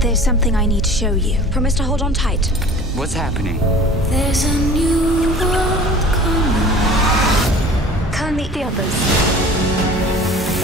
There's something I need to show you. Promise to hold on tight. What's happening? There's a new world coming. Come meet the others.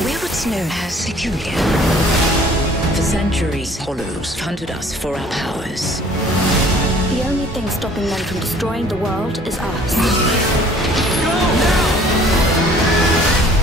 We're what's known as peculiar. For centuries, Hollows hunted us for our powers. The only thing stopping them from destroying the world is us.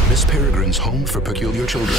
Miss Peregrine's Home for Peculiar Children.